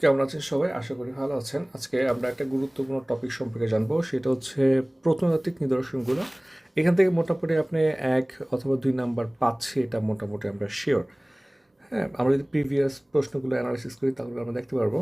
কেমন আছেন সবাই? আশা করি ভালো আছেন। আজকে আমরা একটা গুরুত্বপূর্ণ টপিক সম্পর্কে জানব। সেটা হচ্ছে প্রত্নতাত্ত্বিক নিদর্শনগুলো। এখান থেকে মোটামুটি আপনি এক অথবা দুই নাম্বার পাচ্ছি এটা মোটামুটি আমরা শিওর হ্যাঁ আমরা যদি প্রিভিয়াস প্রশ্নগুলো অ্যানালাইসিস করি, তাহলে আমরা দেখতে পারব।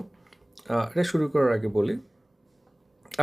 এটা শুরু করার আগে বলি,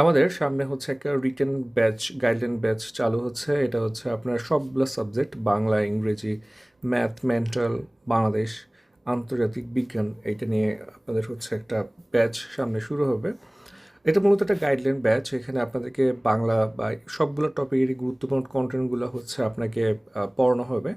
আমাদের সামনে হচ্ছে একটা রিটেন ব্যাচ গাইডলাইন ব্যাচ চালু হচ্ছে। এটা হচ্ছে আপনার সবগুলো সাবজেক্ট বাংলা, ইংরেজি ম্যাথ মেন্টাল বাংলাদেশ। আন্তর্জাতিক বিজ্ঞান এটা নিয়ে আপনাদের হচ্ছে একটা ব্যাচ সামনে শুরু হবে। এটা মূলত একটা গাইডলাইন ব্যাচ, এখানে আপনাদেরকে বাংলা বা সবগুলো টপিকের গুরুত্বপূর্ণ কন্টেন্টগুলো হচ্ছে আপনাকে পড়ানো হবে।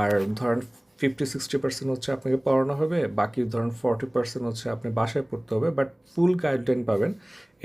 আর ধরেন ফিফটি সিক্সটি পার্সেন্ট হচ্ছে আপনাকে পড়ানো হবে, বাকি ধরেন ফর্টি পার্সেন্ট হচ্ছে আপনি বাসায় পড়তে হবে বাট ফুল গাইডলাইন পাবেন।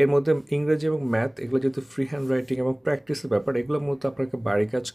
এর মধ্যে ইংরেজি এবং ম্যাথ এগুলো যেহেতু ফ্রি হ্যান্ড রাইটিং এবং প্র্যাকটিসের ব্যাপার, এগুলো মূলত আপনাকে বাড়ি কাজ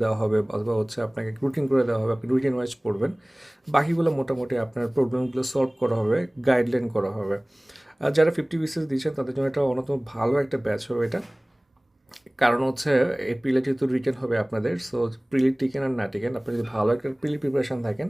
দেওয়া হবে, অথবা হচ্ছে আপনাকে রুটিন করে দেওয়া হবে, আপনি রুটিন ওয়াইজ পড়বেন। বাকিগুলো মোটামুটি আপনার প্রবলেমগুলো সলভ করা হবে গাইডলাইন করা হবে। আর যারা ফিফটি বিসিএস দিচ্ছেন, তাদের জন্য এটা অন্যতম ভালো একটা ব্যাচ হবে এটা। কারণ হচ্ছে এপ্রিলে যেহেতু রিটেন হবে আপনাদের সো প্রিলি টিকেন আর না টিকেন আপনি যদি ভালো একটা প্রিলি প্রিপারেশন থাকেন,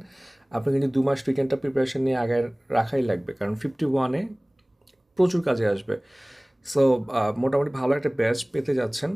আপনি কিন্তু দু মাস টিকেনটা প্রিপারেশন নিয়ে আগে রাখাই লাগবে। কারণ ফিফটি ওয়ানে প্রচুর কাজে আসবে। সো মোটামুটি ভালো একটা ব্যাচ পেতে যাচ্ছেন।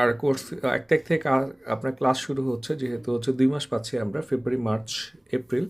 আর কোর্স এক তারিখ থেকে আপনার ক্লাস শুরু হচ্ছে, যেহেতু হচ্ছে দুই মাস পাচ্ছি আমরা ফেব্রুয়ারি মার্চ এপ্রিল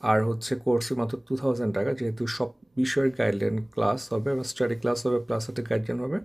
আর হচ্ছে কোর্সে মাত্র টু থাউজেন্ড টাকা, যেহেতু সব বিষয়ের গাইডলাইন ক্লাস হবে বা স্টাডি ক্লাস হবে প্লাস একটা গাইডলাইন হবে।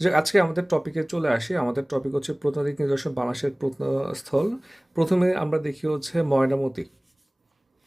যে আজকে আমাদের টপিকে চলে আসি। আমাদের টপিক হচ্ছে প্রত্নতাত্ত্বিক নিদর্শন, বাংলাদেশের প্রত্নস্থল। প্রথমে আমরা দেখি হচ্ছে ময়নামতি।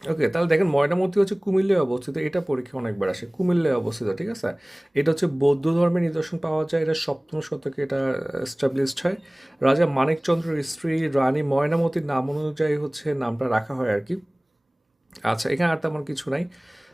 ওকে, তাহলে দেখেন, ময়নামতি হচ্ছে কুমিল্লায় অবস্থিত। এটা পরীক্ষা অনেকবার আসে, কুমিল্লায় অবস্থিত, ঠিক আছে? এটা হচ্ছে বৌদ্ধ ধর্মের নিদর্শন পাওয়া যায়। এটা সপ্তম শতকে এটা এস্টাবলিশড হয়। রাজা মানিকচন্দ্রের স্ত্রী রানী ময়নামতির নাম অনুযায়ী হচ্ছে নামটা রাখা হয় আর কি। আচ্ছা এখানে আর তেমন কিছু নাই।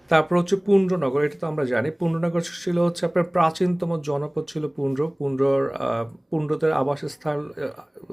তারপর হচ্ছে পুণ্ড্রনগর এটা তো আমরা জানি। পুণ্ড্রনগর ছিল হচ্ছে আপনার প্রাচীনতম জনপদ ছিল পুণ্ড্র পুণ্ড্রর আহ, পুণ্ড্রদের আবাসস্থল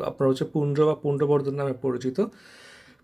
আপনার হচ্ছে পুণ্ড্র বা পুণ্ড্রবর্ধন নামে পরিচিত।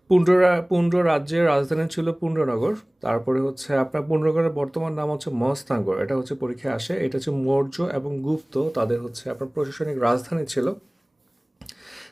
পুণ্ড্র রা- পুণ্ড্র রাজ্যের রাজধানী ছিল পুণ্ড্রনগর তারপরে হচ্ছে আপনার পুণ্ড্রনগরের বর্তমান নাম হচ্ছে মহস্তানগর এটা হচ্ছে পরীক্ষায় আসে। এটা হচ্ছে মৌর্য এবং গুপ্ত। তাদের হচ্ছে আপনার প্রশাসনিক রাজধানী ছিল।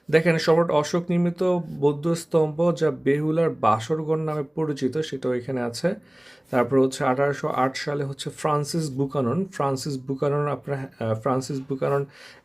দেখেন, সম্রাট অশোক নির্মিত বৌদ্ধ স্তম্ভ যা বেহুলার বাসরগণ নামে পরিচিত, সেটাও এখানে আছে। তারপর হচ্ছে আঠারোশো আট সালে হচ্ছে ফ্রান্সিস বুকানন। ফ্রান্সিস বুকানন আপনার ফ্রান্সিস বুকানন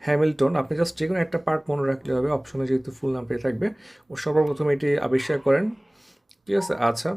হ্যামিল্টন। আপনি জাস্ট যে কোনো একটা পার্ট মনে রাখলে হবে অপশনে যেহেতু ফুল নাম পেয়ে থাকবে। ও সর্বপ্রথম এটি আবিষ্কার করেন। ঠিক আছে? আচ্ছা।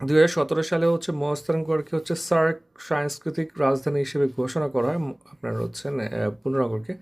হাজার সতেরো সালে হচ্ছে মহস্তানগড়কে হচ্ছে সার্ক সাংস্কৃতিক রাজধানী হিসেবে ঘোষণা করা হয় আপনার হচ্ছে পুনরনগরকে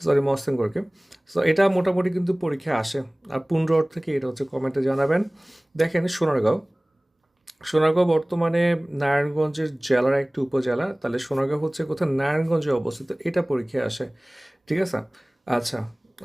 সরি মহস্তানগড়কে সো এটা মোটামুটি কিন্তু পরীক্ষায় আসে। আর পুনর থেকে এটা হচ্ছে কমেন্টে জানাবেন। দেখেন, সোনারগাঁও। সোনারগাঁও বর্তমানে নারায়ণগঞ্জের জেলার একটি উপজেলা। তাহলে সোনারগাঁও হচ্ছে কোথায়? নারায়ণগঞ্জে অবস্থিত। এটা পরীক্ষায় আসে। ঠিক আছে? আচ্ছা।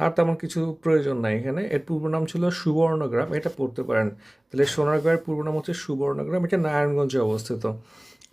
আর তেমন কিছু প্রয়োজন নাই এখানে। এর পূর্ব নাম ছিল সুবর্ণগ্রাম, এটা পড়তে পারেন। তাহলে সোনারগাঁয়ের পূর্ব নাম হচ্ছে সুবর্ণগ্রাম, এটা নারায়ণগঞ্জে অবস্থিত।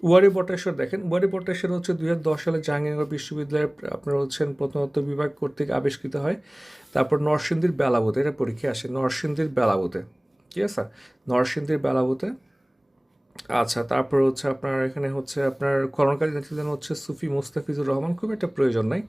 উয়ারি বটেশ্বর দেখেন উয়ারি বটেশ্বর হচ্ছে দুই হাজার দশ সালে জাহাঙ্গীরনগর বিশ্ববিদ্যালয়ের আপনার হচ্ছেন প্রত্নতত্ত্ব বিভাগ কর্তৃক আবিষ্কৃত হয়। তারপর নরসিংদীর বেলাবুতে, এটা পরীক্ষায় আসে, নরসিংদীর বেলাবুতে। ঠিক আছে? নরসিংদীর বেলাবুতে। আচ্ছা তারপর হচ্ছে আপনার এখানে হচ্ছে আপনার খননকারী ছিলেন হচ্ছে সুফি মুস্তাফিজুর রহমান, খুব একটা প্রয়োজন নাই।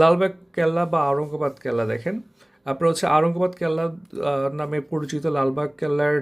লালবাগ কেল্লা বা আরঙ্গাবাদ কেল্লা দেখেন। আপনার হচ্ছে আরঙ্গাবাদ কেল্লা নামে পরিচিত লালবাগ কেল্লার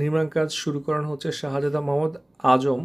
নির্মাণ কাজ শুরু করেন হচ্ছে শাহজাদা মোহাম্মদ আজম।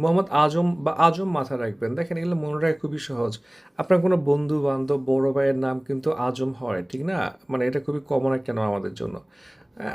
মোহাম্মদ আজম বা আজম মাথা রাখবেন। দেখেন, এগুলো মনে রাখা খুবই সহজ। আপনার কোনো বন্ধু বান্ধব বড় ভাইয়ের নাম কিন্তু আজম হয়, ঠিক না? মানে এটা খুবই কমন একটা নাম আমাদের জন্য।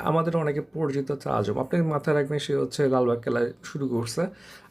আমাদের অনেকে পরিচিত হচ্ছে আজম। আপনি মাথায় রাখবেন, সে হচ্ছে লালবাগ কেল্লায় শুরু করছে।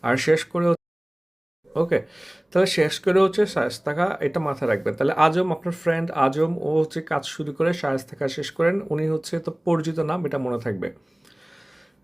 আর শেষ করে ওকে তাহলে শেষ করে হচ্ছে শায়েস্তাকা, এটা মাথায় রাখবেন। তাহলে আজম আপনার ফ্রেন্ড আজম, ও হচ্ছে কাজ শুরু করে শায়েস্তাকা শেষ করেন। উনি হচ্ছে তো পরিচিত নাম, এটা মনে থাকবে।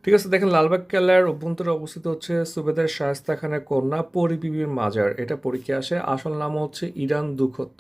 ঠিক আছে, দেখেন লালবাগ কেল্লার অভ্যন্তরে অবস্থিত হচ্ছে সুবেদার শায়েস্তা খানের কন্যা পরিবিবির মাজার। এটা পরীক্ষা আসে। আসল নাম হচ্ছে ইরান দুখত।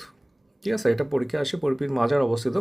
ঠিক আছে, এটা পরীক্ষা আসে পরিবিবির মাজার অবস্থিত।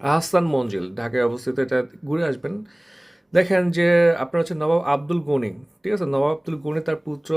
আহসান মঞ্জিল, ঢাকায় অবস্থিত, এটা ঘুরে আসবেন। দেখেন যে আপনার হচ্ছে নবাব আব্দুল গনি, ঠিক আছে? নবাব আব্দুল গনি তার পুত্র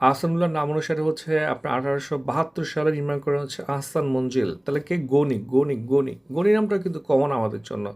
আহসানুল্লাহ নাম অনুসারে হচ্ছে আপনার আঠারোশো বাহাত্তর সালে নির্মাণ করা হচ্ছে আহসান মঞ্জিল। তাহলে কে? গনি গনি গনি। গনি নামটা কিন্তু কমন আমাদের জন্য।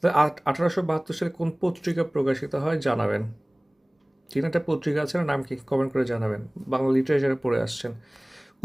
তাহলে আঠারোশো বাহাত্তর সালে কোন পত্রিকা প্রকাশিত হয় জানাবেন। ঠিক একটা পত্রিকা আছে না, নাম কি? কমেন্ট করে জানাবেন। বাংলা লিটারেচারে পড়ে আসছেন।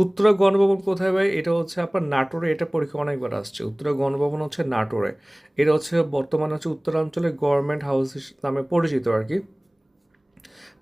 উত্তরা গণভবন কোথায় ভাই? এটা হচ্ছে আপনার নাটোরে, এটা পরীক্ষা অনেকবার আসছে। উত্তরা গণভবন হচ্ছে নাটোরে। এটা হচ্ছে বর্তমানে হচ্ছে উত্তরাঞ্চলে গভর্নমেন্ট হাউস নামে পরিচিত আর কি।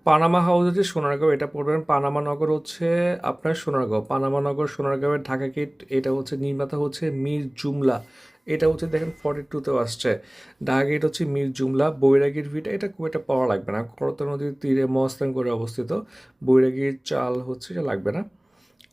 পানামা হাউস হচ্ছে সোনারগাঁও, এটা পড়বেন। পানামা নগর হচ্ছে আপনার সোনারগাঁও। পানামা নগর, সোনারগাঁওয়ের ঢাকা গেট এটা হচ্ছে নির্মাতা হচ্ছে মীর জুমলা। এটা হচ্ছে দেখেন ফর্টি টুতেও আসছে। ঢাকা গেট হচ্ছে মীর জুমলা। বৈরাগীর ভিটা, এটা খুব একটা পাওয়া লাগবে না। করত নদীর তীরে মস্তান করে অবস্থিত। বৈরাগীর চাল হচ্ছে, এটা লাগবে না।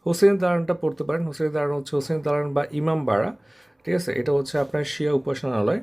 হোসেন দালানটা পড়তে পারেন। হোসেন দালান হচ্ছে হোসেন দালান বা ইমাম ইমামবাড়া ঠিক আছে? এটা হচ্ছে আপনার শিয়া উপাসনালয়।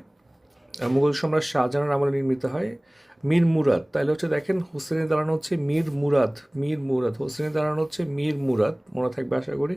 মুঘল সম্রাট শাহজাহানের আমলে নির্মিত হয়। মীর মুরাদ, তাহলে হচ্ছে দেখেন হোসেনের দালান হচ্ছে মীর মুরাদ মীর মুরাদ। হোসেনের দালান হচ্ছে মীর মুরাদ, মনে থাকবে আশা করি।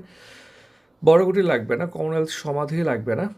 বড়গুটি লাগবে না, কমনওয়েলথ সমাধি লাগবে না।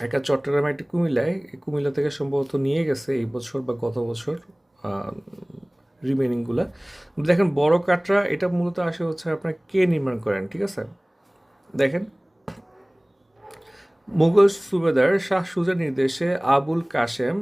একটা চট্টগ্রামে একটি কুমিল্লায় কুমিল্লা থেকে সম্ভবত নিয়ে গেছে এই বছর বা গত বছর রিমেনিংগুলা দেখেন, বড় কাটরা, এটা মূলত আসে হচ্ছে আপনার কে নির্মাণ করেন, ঠিক আছে? দেখেন, মুঘল সুবেদার শাহ সুজার নির্দেশে আবুল কাশেম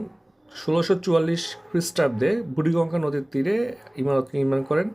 ষোলোশো চুয়াল্লিশ খ্রিস্টাব্দে বুড়িগঙ্গা নদীর তীরে ইমারত নির্মাণ করেন।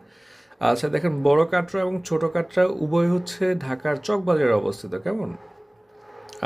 আচ্ছা দেখেন, বড় কাটরা এবং ছোট কাটরা উভয় হচ্ছে ঢাকার চকবাজারে অবস্থিত, কেমন?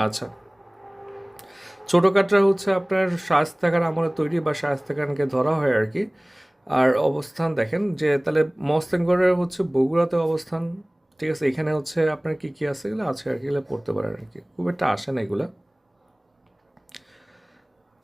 আচ্ছা ছোট কাটরা হচ্ছে আপনার শায়স্তাখান আমলে তৈরি বা শায়স্তা খানকে ধরা হয় আর কি। আর অবস্থান দেখেন যে তাহলে মস্তানগড়ের হচ্ছে বগুড়াতে অবস্থান, ঠিক আছে? এখানে হচ্ছে আপনার কি কি আছে? এগুলো আছে আর কি, এগুলো পড়তে পারেন আর কি। খুব একটা আসে না এগুলা।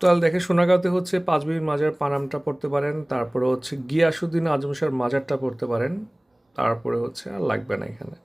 তাহলে দেখে সোনাগাঁওতে হচ্ছে পাঁচবিবি মাজার পানামটা পড়তে পারেন, তারপরে হচ্ছে গিয়াসুদ্দিন আজম শাহর মাজারটা পড়তে পারেন, তারপরে হচ্ছে আর লাগবে না এখানে।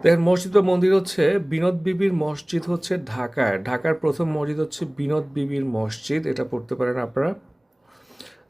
দেখেন মসজিদ বা মন্দির হচ্ছে বিনোদ বিবির মসজিদ হচ্ছে ঢাকায়। ঢাকার প্রথম মসজিদ হচ্ছে বিনোদ বিবির মসজিদ, এটা পড়তে পারেন আপনারা।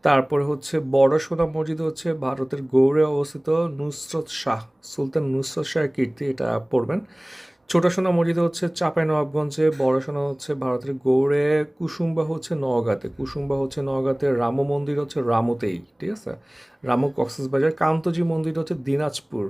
তারপরে হচ্ছে বড় সোনা মসজিদ হচ্ছে ভারতের গৌড়ে অবস্থিত নুসরত শাহ, সুলতান নুসরত শাহের কীর্তি এটা পড়বেন। ছোট সোনা মসজিদ হচ্ছে চাপাই নবাবগঞ্জে বড় সোনা হচ্ছে ভারতের গৌড়ে, কুসুম্বা হচ্ছে নওগাঁতে, কুসুম্বা হচ্ছে নওগাঁতে, রাম মন্দির হচ্ছে রামতেই, ঠিক আছে? রামু কক্সবাজার, কান্তজি মন্দির হচ্ছে দিনাজপুর,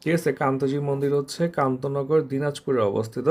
ঠিক আছে? কান্তজি মন্দির হচ্ছে কান্তনগর, দিনাজপুরে অবস্থিত।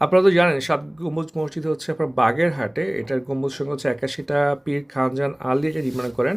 আপনারা তো জানেন, সাত গম্বুজ মসজিদ হচ্ছে আপনার বাগেরহাটে। এটার গম্বুজ সঙ্গে হচ্ছে একাশিটা পীর খানজান আলী এটা নির্মাণ করেন।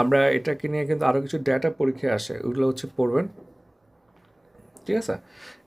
আমরা এটাকে নিয়ে কিন্তু আরও কিছু ডেটা পরীক্ষায় আসে, ওগুলো হচ্ছে পড়বেন। ঠিক আছে?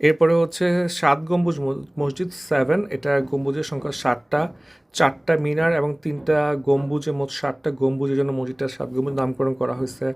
এরপরে হচ্ছে সাত গম্বুজ মসজিদ সেভেন এটা গম্বুজের সংখ্যা ষাটটা চারটা মিনার এবং তিনটা গম্বুজে মোট ষাটটা গম্বুজের জন্য মসজিদটা সাত গম্বুজ নামকরণ করা হয়েছে।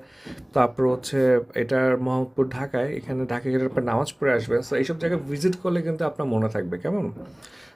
তারপর হচ্ছে এটার মোহাম্মদপুর ঢাকায়, এখানে ঢাকা গেলে আপনার নামাজ পড়ে আসবেন সো এইসব জায়গায় ভিজিট করলে কিন্তু আপনার মনে থাকবে, কেমন?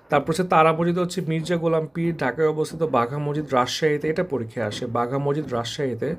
তারপর হচ্ছে তারা মসজিদ হচ্ছে মির্জা গোলাম পীর, ঢাকায় অবস্থিত বাঘা মসজিদ রাজশাহীতে, এটা পরীক্ষায় আসে, বাঘা মসজিদ রাজশাহীতে।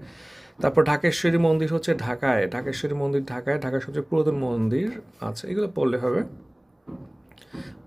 তারপর ঢাকেশ্বরী মন্দির হচ্ছে ঢাকায়, ঢাকেশ্বরী মন্দির ঢাকায় ঢাকার সবচেয়ে পুরাতন মন্দির আছে, এগুলো পড়লে হবে।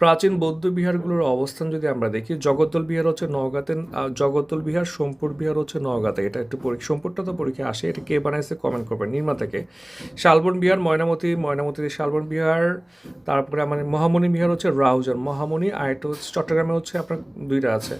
প্রাচীন বৌদ্ধ বিহারগুলোর অবস্থান যদি আমরা দেখি, জগদ্দল বিহার হচ্ছে নওগাঁতে জগদ্দল বিহার, সোমপুর বিহার হচ্ছে নওগাঁতে। এটা একটু পরীক্ষা, সোমপুরটা তো পরীক্ষা আসে, এটা কে বানাইছে কমেন্ট করবেন নির্মাতাকে শালবন বিহার, ময়নামতি ময়নামতি শালবন বিহার, তারপরে আমার মহামণি বিহার হচ্ছে রাউজান মহামণি, আর একটা হচ্ছে চট্টগ্রামে হচ্ছে আপনার দুইটা আছে।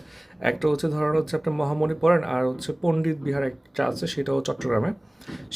একটা হচ্ছে ধরেন হচ্ছে আপনার মহামণি পড়েন, আর হচ্ছে পণ্ডিত বিহার একটা আছে, সেটাও চট্টগ্রামে।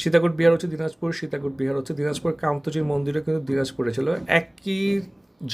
সীতাকুট বিহার হচ্ছে দিনাজপুর, সীতাকুট বিহার হচ্ছে দিনাজপুর, কান্তজির মন্দিরও কিন্তু দিনাজপুরে ছিল। একই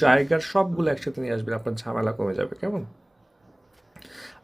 জায়গার সবগুলো একসাথে নিয়ে আসবেন, আপনার ঝামেলা কমে যাবে, কেমন?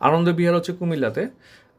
আনন্দ বিহার হচ্ছে কুমিল্লাতে,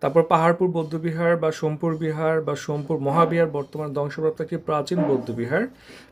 তারপর পাহাড়পুর বৌদ্ধবিহার বা সোমপুর বিহার বা সোমপুর মহাবিহার, বর্তমান ধ্বংসপ্রাপ্ত একটি প্রাচীন বৌদ্ধবিহার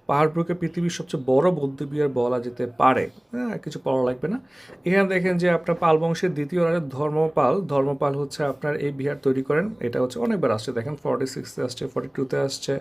পাহাড়পুরকে পৃথিবীর সবচেয়ে বড় বৌদ্ধবিহার বলা যেতে পারে। হ্যাঁ কিছু পড়া লাগবে না। এখানে দেখেন যে আপনার পাল বংশের দ্বিতীয় রাজা ধর্মপাল ধর্মপাল হচ্ছে আপনার এই বিহার তৈরি করেন। এটা হচ্ছে অনেকবার আসছে, দেখেন ফর্টি সিক্সে আসছে ফর্টি টুতে আসছে।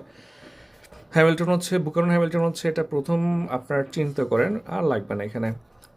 হ্যামিল্টন হচ্ছে, বুকারন হ্যামিল্টন হচ্ছে, এটা প্রথম আপনার চিন্তা করেন, আর লাগবে না এখানে।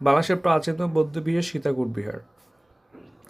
বাংলাদেশের প্রাচীনতম বৌদ্ধ বিহার সীতাকুট বিহার।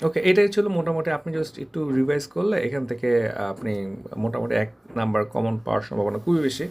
ওকে এটাই ছিল মোটামুটি, আপনি জাস্ট একটু রিভাইজ করলে এখান থেকে আপনি মোটামুটি এক নাম্বার কমন পাওয়ার সম্ভাবনা খুবই বেশি।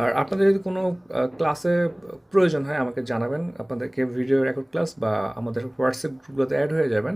আর আপনাদের যদি কোনো ক্লাসে প্রয়োজন হয়, আমাকে জানাবেন। আপনাদেরকে ভিডিও রেকর্ড ক্লাস বা আমাদের হোয়াটসঅ্যাপ গ্রুপগুলোতে অ্যাড হয়ে যাবেন।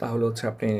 তাহলে হচ্ছে আপনি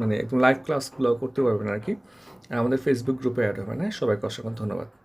মানে একদম লাইভ ক্লাসগুলো করতে পারবেন আর কি। আর আমাদের ফেসবুক গ্রুপে অ্যাড হবে না সবাইকে অসংখ্য ধন্যবাদ।